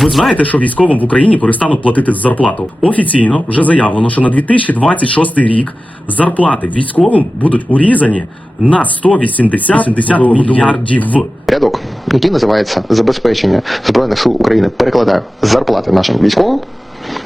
Ви знаєте, що військовим в Україні перестануть платити з зарплату? Офіційно вже заявлено, що на 2026 рік зарплати військовим будуть урізані на 180 80 мільярдів. Рядок, який називається забезпечення збройних сил України, перекладаю зарплати нашим військовим,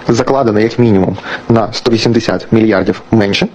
закладено як мінімум на 180 мільярдів менше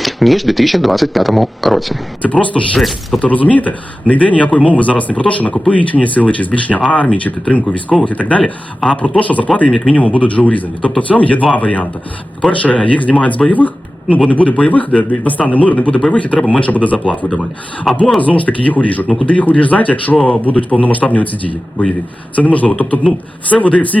ніж у 2025 році. Це просто жесть. Тобто розумієте, не йде ніякої мови зараз не про те, що накопичення сили, чи збільшення армії, чи підтримку військових і так далі, а про те, що зарплати їм як мінімум будуть вже урізані. Тобто в цьому є два варіанти. Перше, їх знімають з бойових. Ну, бо не буде бойових, де настане мир, не буде бойових, і треба менше буде заплат видавати. Або знову ж таки їх уріжуть. Ну куди їх уріжать, якщо будуть повномасштабні оці дії бойові? Це неможливо. Тобто, ну все води, всі,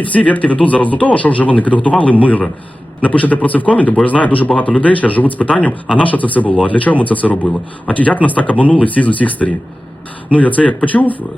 всі ветки ведуть зараз до того, що вже вони підготували мир. Напишете про це в коменти, бо я знаю, дуже багато людей що живуть з питанням, а на що це все було? А для чого ми це все робили? А як нас так обманули всі з усіх сторін? Ну я це як почув,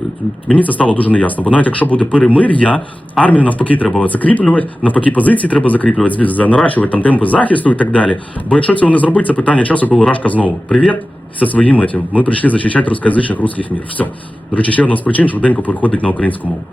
мені це стало дуже неясно. Бо навіть якщо буде перемир'я, армію навпаки треба закріплювати, навпаки, позиції треба закріплювати, наращувати там темпи захисту і так далі. Бо якщо цього не зробити, це питання часу, коли Рашка знову привіт зі своїм этим. Ми прийшли захищати русскоязичних русських мір. Все. До речі, ще одна з причин швиденько переходить на українську мову.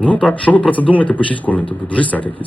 Ну так, що ви про це думаєте, пишіть в коменти. Жестяк якийсь.